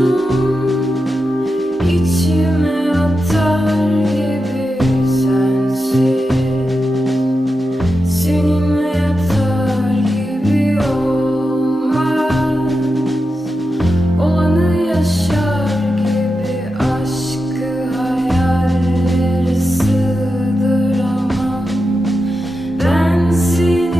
Sustum içime atar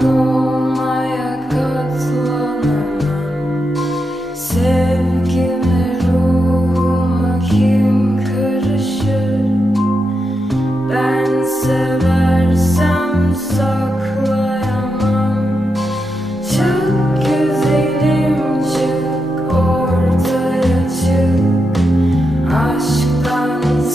uzak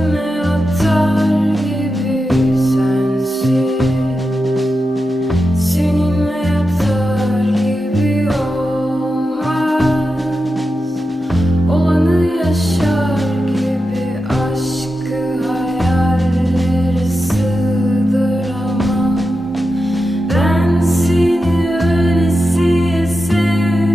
içime